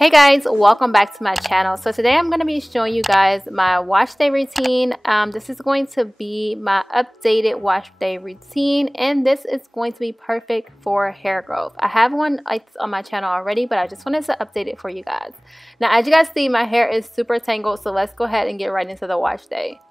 Hey guys, welcome back to my channel. So today I'm going to be showing you guys my wash day routine. Um, this is going to be my updated wash day routine and this is going to be perfect for hair growth. I have one on my channel already, but I just wanted to update it for you guys. Now as you guys see, my hair is super tangled, so let's go ahead and get right into the wash day.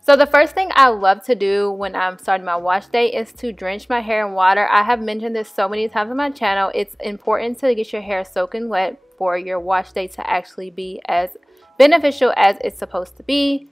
So the first thing I love to do when I'm starting my wash day is to drench my hair in water. I have mentioned this so many times on my channel. It's important to get your hair soaking wet for your wash day to actually be as beneficial as it's supposed to be.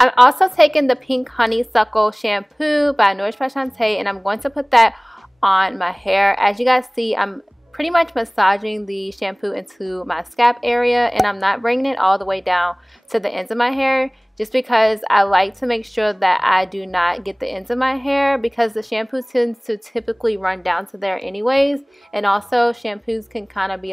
I'm also taking the Pink Honeysuckle Shampoo by Nourish by Shawnta and I'm going to put that on my hair. As you guys see, I'm pretty much massaging the shampoo into my scalp area and I'm not bringing it all the way down to the ends of my hair just because I like to make sure that I do not get the ends of my hair because the shampoo tends to typically run down to there anyways and also shampoos can kind of be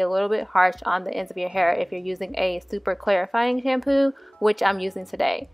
a little bit harsh on the ends of your hair if you're using a super clarifying shampoo which I'm using today.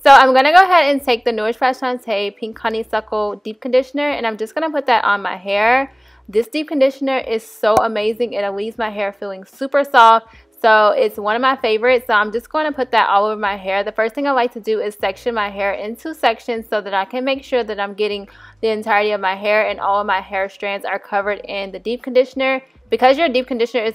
So I'm going to go ahead and take the Nourish Shawnta Pink Honeysuckle Deep Conditioner and I'm just going to put that on my hair. This deep conditioner is so amazing. It leaves my hair feeling super soft, so it's one of my favorites. So I'm just going to put that all over my hair. The first thing I like to do is section my hair into sections so that I can make sure that I'm getting the entirety of my hair and all of my hair strands are covered in the deep conditioner. Because your deep conditioner is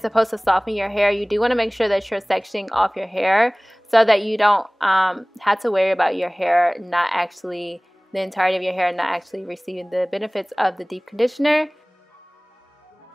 supposed to soften your hair, you do want to make sure that you're sectioning off your hair so that you don't um, have to worry about your hair not actually, the entirety of your hair not actually receiving the benefits of the deep conditioner.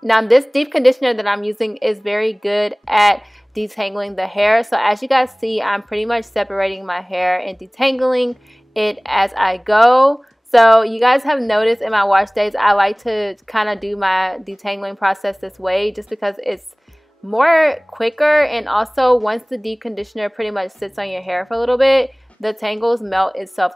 Now this deep conditioner that I'm using is very good at detangling the hair. So as you guys see, I'm pretty much separating my hair and detangling it as I go. So you guys have noticed in my wash days, I like to kind of do my detangling process this way just because it's more quicker and also once the deep conditioner pretty much sits on your hair for a little bit, the tangles melt itself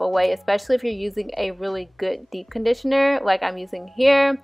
away, especially if you're using a really good deep conditioner like I'm using here.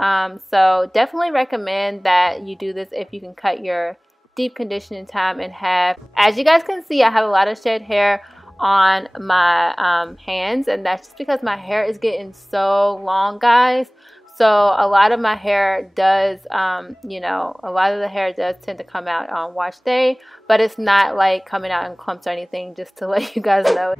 Um, so definitely recommend that you do this if you can cut your deep conditioning time in half. As you guys can see, I have a lot of shed hair on my um, hands and that's just because my hair is getting so long guys so a lot of my hair does um, you know a lot of the hair does tend to come out on wash day but it's not like coming out in clumps or anything just to let you guys know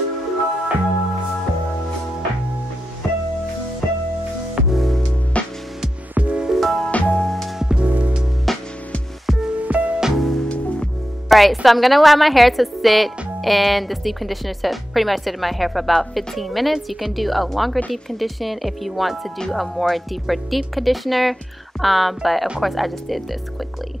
Alright, so I'm to allow my hair to sit and this deep conditioner to pretty much sit in my hair for about 15 minutes. You can do a longer deep condition if you want to do a more deeper deep conditioner. Um, but of course, I just did this quickly.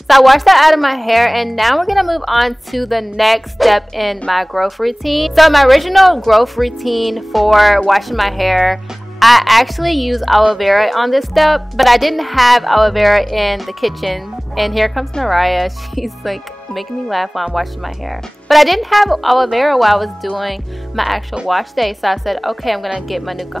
So I washed that out of my hair and now we're to move on to the next step in my growth routine. So my original growth routine for washing my hair I actually use aloe vera on this step, but I didn't have aloe vera in the kitchen. And here comes Naraya. She's like making me laugh while I'm washing my hair. But I didn't have aloe vera while I was doing my actual wash day. So I said, okay, I'm going to get Manuka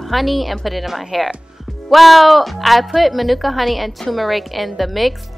honey and put it in my hair. Well, I put Manuka honey and turmeric in the mix.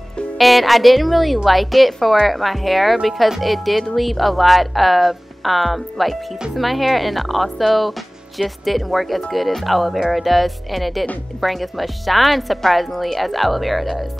And I didn't really like it for my hair because it did leave a lot of um, like pieces in my hair. And also just didn't work as good as aloe vera does and it didn't bring as much shine surprisingly as aloe vera does.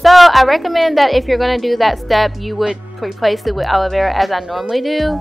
So I recommend that if you're going to do that step you would replace it with aloe vera as I normally do.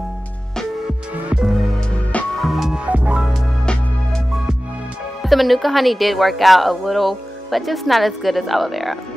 The Manuka honey did work out a little but just not as good as aloe vera.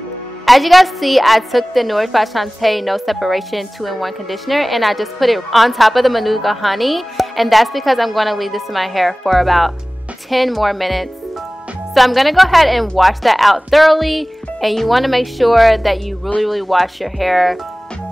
As you guys see, I took the Nourish by Shawnta No Separation 2-in-1 Conditioner and I just put it on top of the Manuka Honey. And that's because I'm going to leave this in my hair for about 10 more minutes. So I'm going to go ahead and wash that out thoroughly. And you want to make sure that you really, really wash your hair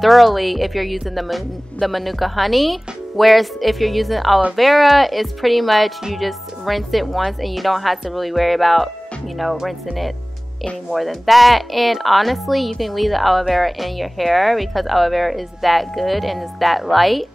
thoroughly if you're using the, the Manuka Honey. Whereas if you're using aloe vera, it's pretty much you just rinse it once and you don't have to really worry about, you know, rinsing it any more than that and honestly you can leave the aloe vera in your hair because aloe vera is that good and is that light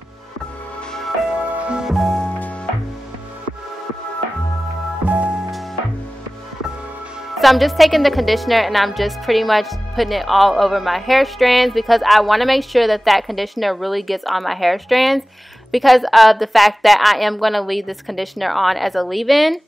So I'm just taking the conditioner and I'm just pretty much putting it all over my hair strands because I want to make sure that that conditioner really gets on my hair strands because of the fact that I am going to leave this conditioner on as a leave-in.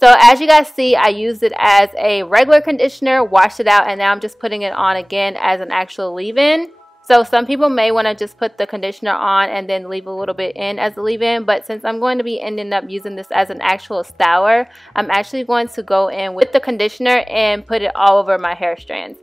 So as you guys see, I used it as a regular conditioner, washed it out, and now I'm just putting it on again as an actual leave-in. So some people may want to just put the conditioner on and then leave a little bit in as a leave-in. But since I'm going to be ending up using this as an actual styler, I'm actually going to go in with the conditioner and put it all over my hair strands.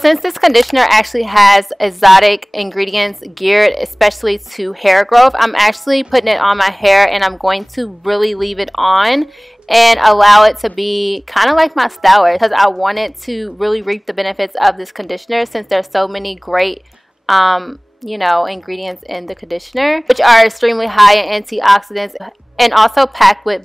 Since this conditioner actually has exotic ingredients geared especially to hair growth, I'm actually putting it on my hair and I'm going to really leave it on and allow it to be kind of like my styler because I wanted to really reap the benefits of this conditioner since there's so many great um, you know, ingredients in the conditioner, which are extremely high in antioxidants and also packed with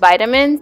vitamins.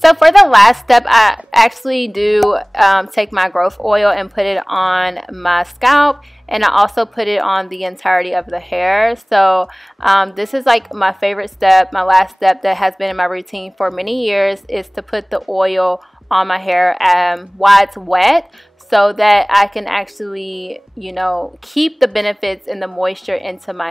So for the last step, I actually do um, take my growth oil and put it on my scalp and I also put it on the entirety of the hair. So um, this is like my favorite step, my last step that has been in my routine for many years is to put the oil on my hair um, while it's wet so that I can actually, you know, keep the benefits and the moisture into my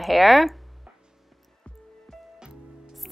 hair.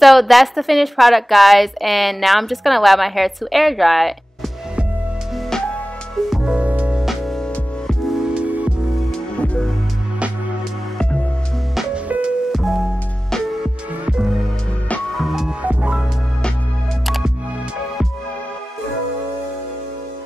So that's the finished product guys and now I'm just going to allow my hair to air dry.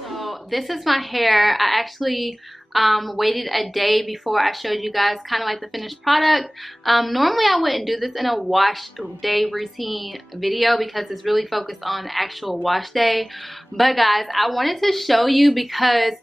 So this is my hair. I actually um, waited a day before I showed you guys kind of like the finished product. Um, normally I wouldn't do this in a wash day routine video because it's really focused on actual wash day. But guys, I wanted to show you because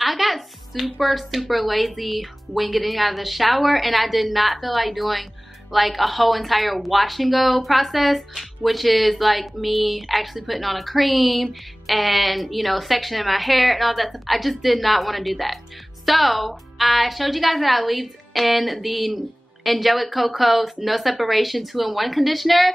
I got super, super lazy when getting out of the shower and I did not feel like doing like a whole entire wash and go process which is like me actually putting on a cream and you know sectioning my hair and all that stuff i just did not want to do that so I showed you guys that I leave in the Angelic Cocoa No Separation 2-in-1 conditioner.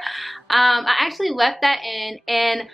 Um, I actually left that in and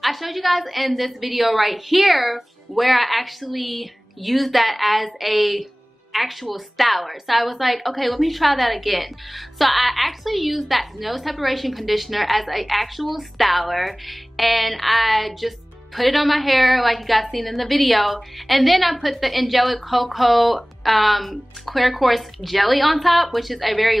I showed you guys in this video right here where I actually used that as a actual styler. So I was like, okay, let me try that again. So I actually used that no separation conditioner as an actual styler and I just put it on my hair like you guys seen in the video. And then I put the Angelic Cocoa um, Clear Course Jelly on top which is a very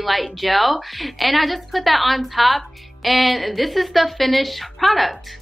light gel. And I just put that on top and this is the finished product.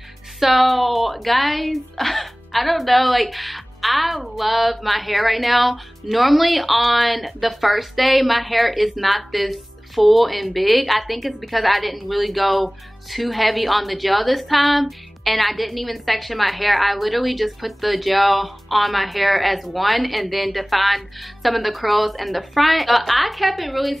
So guys I don't know like I love my hair right now. Normally on the first day my hair is not this full and big. I think it's because I didn't really go too heavy on the gel this time and I didn't even section my hair. I literally just put the gel on my hair as one and then defined some of the curls in the front. So I kept it really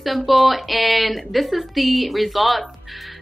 simple and this is the result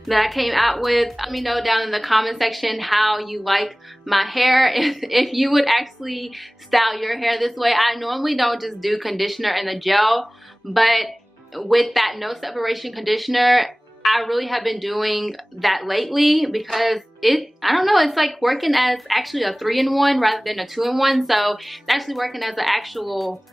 that I came out with. Let me know down in the comment section how you like my hair. If, if you would actually style your hair this way. I normally don't just do conditioner and the gel, but with that no separation conditioner, I really have been doing that lately because it, I don't know, it's like working as actually a three-in-one rather than a two-in-one. So it's actually working as an actual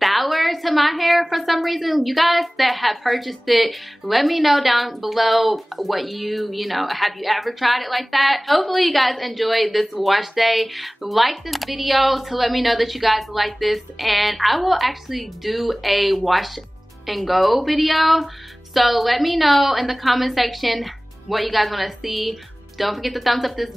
styler to my hair for some reason. You guys that have purchased it, let me know down below what you, you know, have you ever tried it like that? Hopefully you guys enjoyed this wash day. Like this video to let me know that you guys like this and I will actually do a wash and go video so let me know in the comment section what you guys want to see. Don't forget to thumbs up this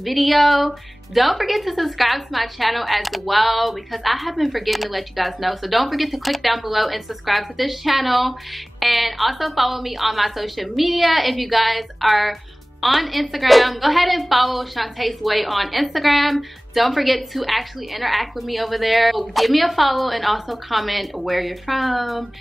video. Don't forget to subscribe to my channel as well because I have been forgetting to let you guys know. So don't forget to click down below and subscribe to this channel. And also follow me on my social media if you guys are on Instagram. Go ahead and follow Shawnta's Way on Instagram. Don't forget to actually interact with me over there. Give me a follow and also comment where you're from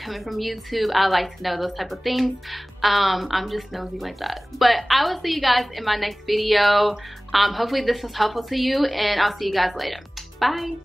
coming from YouTube. I like to know those type of things. Um, I'm just nosy like that. But I will see you guys in my next video. Um, hopefully this was helpful to you and I'll see you guys later. Bye.